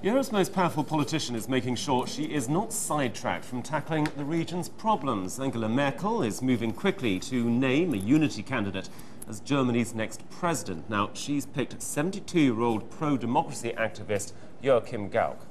Europe's most powerful politician is making sure she is not sidetracked from tackling the region's problems. Angela Merkel is moving quickly to name a unity candidate as Germany's next president. Now, she's picked 72-year-old pro-democracy activist Joachim Gauck.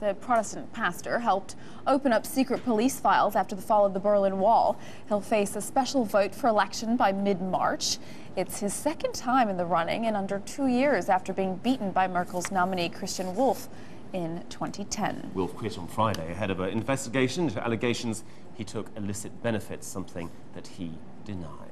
The Protestant pastor helped open up secret police files after the fall of the Berlin Wall. He'll face a special vote for election by mid-March. It's his second time in the running in under two years after being beaten by Merkel's nominee Christian Wulff in 2010. Wulff quit on Friday ahead of an investigation into allegations he took illicit benefits, something that he denied.